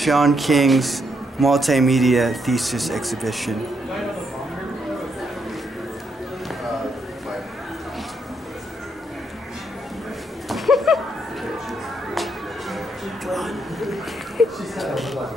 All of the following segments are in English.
Sean King's multimedia thesis exhibition.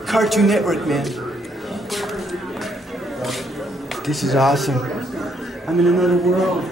Cartoon Network, man. This is awesome. I'm in another world.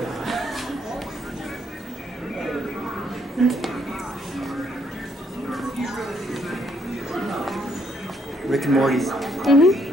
Rick and Morty. Mm-hmm.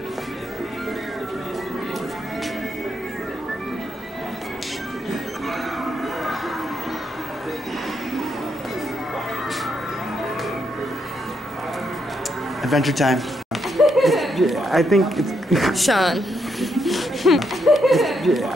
Adventure Time. I think it's. Sean.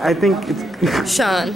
I think it's. Sean.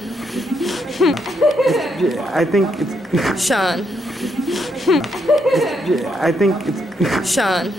I think it's. Sean. I think it's. Sean.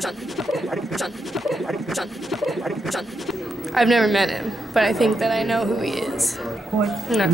Sean. Sean. Sean. Sean. I've never met him, but I think that I know who he is. No.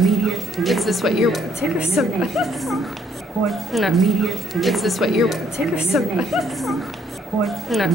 Is this what you're take her some No. Is this what you're take her some No.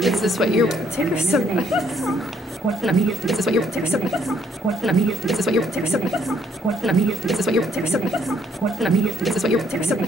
Is this what you're take her some No. Is this what you're take her some No. Is this what take her some No. Is this what you're take her some No. Is this is what take her some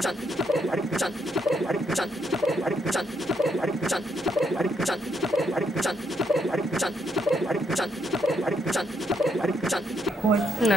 John. John. John. John. John. John. John. John. John. John. John. No.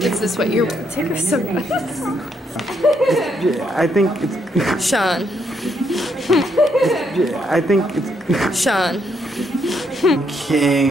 Is this what take her some I think it's. Sean. I think it's. Sean okay.